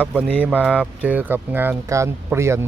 ครับวันนี้มาเจอกับงานการเปลี่ยน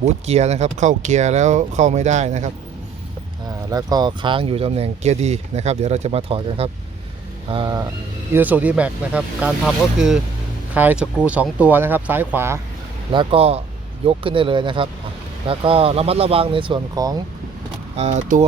บูทเกียร์นะครับ เข้าเกียร์แล้วเข้าไม่ได้นะครับอ่าแล้วก็ค้างอยู่ตำแหน่งเกียร์ดีนะครับ เดี๋ยวเราจะมาถอดกันครับอ่าอีซูดีแม็กนะครับการทำก็คือคลายสกรูสองตัวนะครับ ซ้ายขวา แล้วก็ยกขึ้นได้เลยนะครับ แล้วก็ระมัดระวังในส่วนของอาตัว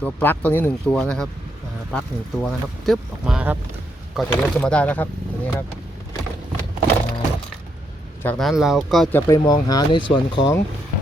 ตัวปลั๊กตัวนี้หนึ่งตัวนะครับอ่าปลั๊กหนึ่งตัวนะครับจึ๊บออกมาครับ ก็จะยกขึ้นมาได้แล้วครับตัวนี้ครับ จากนั้นเราก็จะไปมองหาในส่วนของ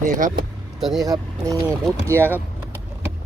นี่ครับ ตัวนี้ครับนี่บูทเกียร์ครับ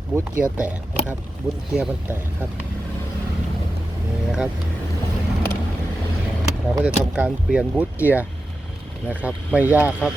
บูทเกียร์แตกนะครับบูทเกียร์มันแตกครับนี่นะครับ เราก็จะทำการเปลี่ยนบูทเกียร์นะครับ ไม่ยากครับ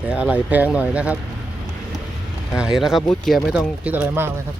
แต่อะไหล่แพงหน่อยนะครับอ่าเห็นแล้วครับบูทเกียร์ไม่ต้องคิดอะไรมากนะครับ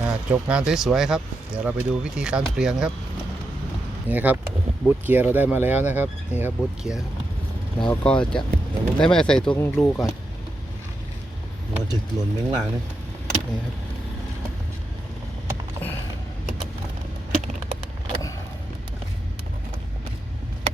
อ่าจบงานสวยๆครับ เดี๋ยวเราไปดูวิธีการเปลี่ยนครับ นี่ครับบูทเกียร์เราได้มาแล้วนะครับนี่ครับบูทเกียร์เราก็จะเดี๋ยวผมได้แม่ใส่ตรงรูก่อนหัวจึกหล่นไปข้างหลังนะนี่ครับ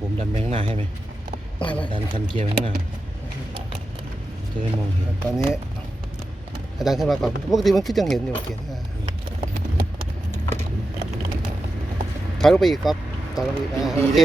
ผมดันไปข้างหน้าให้ไหมไม่ไม่ดันคันเกียร์ไปข้างหน้าจะได้มองเห็นตอนนี้ให้ดังขึ้นมาก่อนปกติมันคิดยังเห็นอยู่เขียนอ่าถอยลงไปอีกครับ ถอยลงไปอีกอ่าโอเค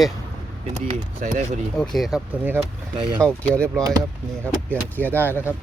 เป็นดีใส่ได้พอดีโอเคครับตัวนี้ครับได้ยังเข้าเกียร์เรียบร้อยครับนี่ครับเปลี่ยนเกียร์ได้แล้วครับ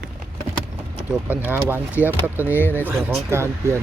จบปัญหาหวานเจี๊ยบครับตัวนี้ในส่วนของการเปลี่ยน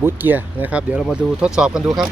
บูทเกียร์นะครับ เดี๋ยวเรามาดูทดสอบกันดูครับ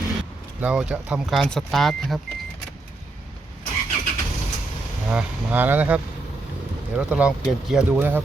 เราจะทำการสตาร์ทนะครับอ่ามาแล้วนะครับ เดี๋ยวเราจะลองเปลี่ยนเกียร์ดูนะครับ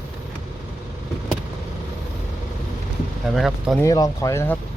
เห็นไหมครับ ตอนนี้ลองถอยนะครับครับ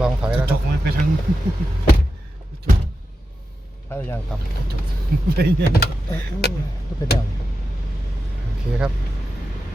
ลองถอยแล้วจครับกมันไปทางถ้ายังต่ำไปยังก็เป็นอย่างโอเคครับ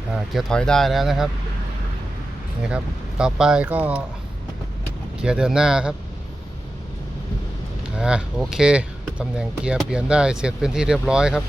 อ่าเกียร์ถอยได้แล้วนะครับ นี่ครับ ต่อไปก็ เกียร์เดินหน้าครับ อ่าโอเค ตำแหน่งเกียร์เปลี่ยนได้เสร็จเป็นที่เรียบร้อยครับ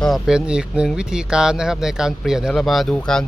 ก็เป็นอีกหนึ่งวิธีการนะครับ ในการเปลี่ยนเดี๋ยวเรามาดูการ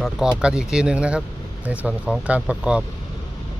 ประกอบกันอีกทีหนึ่งนะครับ ในส่วนของการประกอบ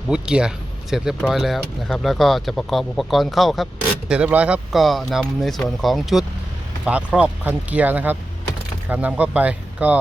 บูทเกียร์เสร็จเรียบร้อยแล้วนะครับ แล้วก็จะประกอบอุปกรณ์เข้าครับ เสร็จเรียบร้อยครับ ก็นำในส่วนของชุดฝาครอบคันเกียร์นะครับ การนำเข้าไปก็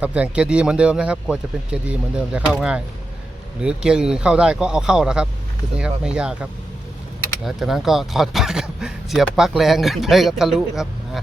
ตำแหน่งเกียร์ดีเหมือนเดิมนะครับกลัวจะเป็นเกียร์ดีเหมือนเดิมจะเข้าง่าย หรือเกียร์อื่นเข้าได้ก็เอาเข้าแล้วครับจุดนี้ครับไม่ยากครับหลังจากนั้นก็ถอดปลั๊กครับเสียบปลั๊กแรงเกันไปกับทะลุครับอะ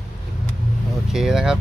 โอเคนะครับ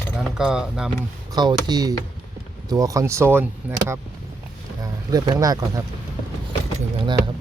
จากนั้นก็นำเข้าที่ตัวคอนโซลนะครับอ่า เลื่อนไปข้างหน้าก่อนครับเลื่อนไปข้างหน้าครับ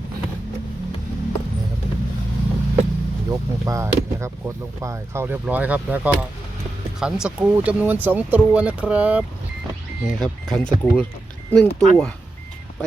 นี่ครับ ยกลงไปนะครับ กดลงไปเข้าเรียบร้อยครับ แล้วก็ขันสกรูจำนวน 2 ตัวนะครับนี่ครับ ขันสกรู1ตัว ไป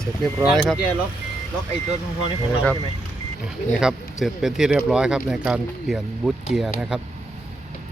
เสร็จเรียบร้อยครับแกล็อกล็อกไอ้ตัวทองนี่ของนี่เราครับใช่ไหมนี่ครับ เสร็จเป็นที่เรียบร้อยครับ ในการเปลี่ยนบูทเกียร์นะครับ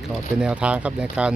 ก็เป็นแนวทางครับในการ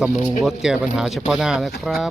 สำรุงรถแก้ปัญหาเฉพาะหน้านะครับ